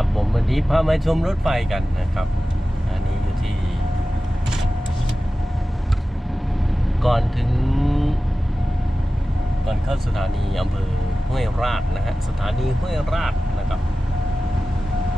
กับผมวันนี้พามาชมรถไฟกันนะครับ อันนี้อยู่ที่ ก่อนถึง ก่อนเข้าสถานีอำเภอห้วยราชนะฮะสถานีห้วยราชนะครับ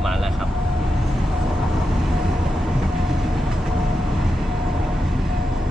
มาแล้วครับ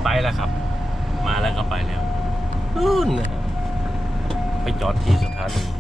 ไปแล้วครับ มาแล้วก็ไปแล้วนู่นนะฮะไปจอดที่สถานี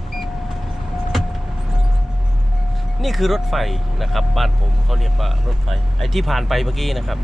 นี่คือรถไฟนะครับ บ้านผมเขาเรียกว่ารถไฟ ไอ้ที่ผ่านไปเมื่อกี้นะครับ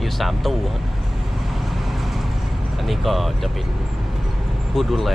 อยู่สามตู้อันนี้ก็จะเป็นผู้ดูแล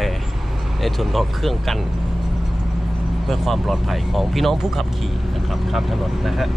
ในส่วนของเครื่องกั้นเพื่อความปลอดภัยของพี่น้องผู้ขับขี่นะครับข้ามถนนนะฮะ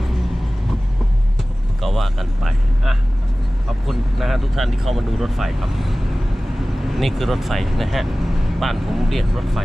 ก็ว่ากันไปอะขอบคุณนะฮะทุกท่านที่เข้ามาดูรถไฟครับ นี่คือรถไฟนะฮะ บ้านผมเรียกรถไฟ